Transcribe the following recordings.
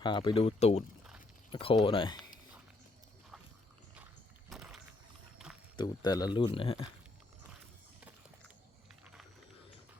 พาไปดูตูดโคหน่อย ตูดแต่ละรุ่นนะฮะ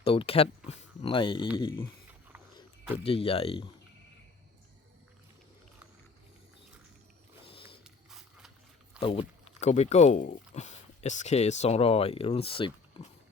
ตูดแคทไม่ ตูดใหญ่ๆ ตูดโกเบโก้ SK 200 รุ่น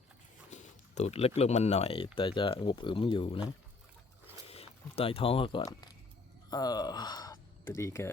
10 ตูดเล็กลงมาหน่อย แต่จะอวบอึมอยู่นะ ใต้ท้องเขาก่อน เออตัวดีก็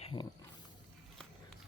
แห้ง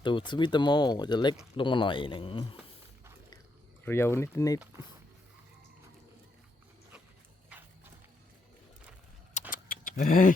ตูดสวิตโมจะเล็กลงมาหน่อยหนึ่ง เรียวนิดนิดเฮ้ย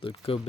ตูดกระเบ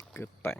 ติ๊กเกอร์แต่ง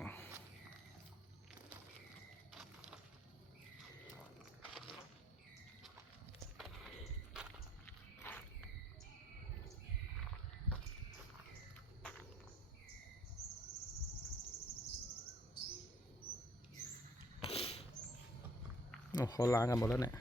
โอ้เขาล้างกันหมดแล้วเนี่ย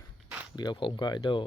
เหลือผมกับไอดอล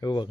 ดูเบัง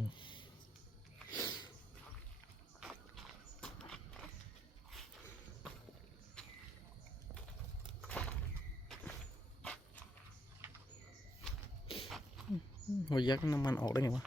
หัวยักษ์น้ำมันออกได้ไงวะ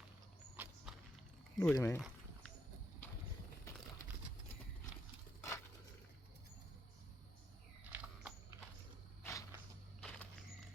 ดูยังไง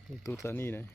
ดูตูซานี่น่อย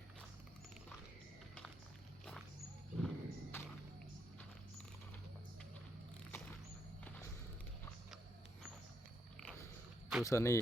ดูซานี่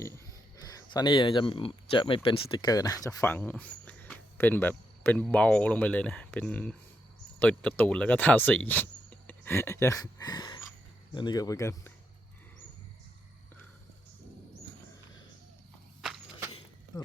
ซานี่จะจะไม่เป็นสติกเกอร์นะ จะฝังเป็นแบบ เป็นบอลลงไปเลยนะ เป็นตุดประตูแล้วก็ทาสีอันนี้ก็เหมือนกัน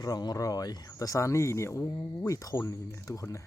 ร่องรอย แต่ซานี่เนี่ยโอ้ยทนนี่นี่ยทุกคนนะ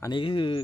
อันนี้ก็คือ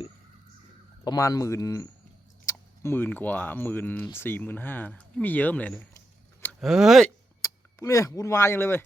ประมาณหมื่นหมื่นกว่าหมื่นสี่หมื่นห้าไม่มีเยอะเลยเลยเฮ้ยพวกเนี่ยวุ่นวายยังเลยเว้ย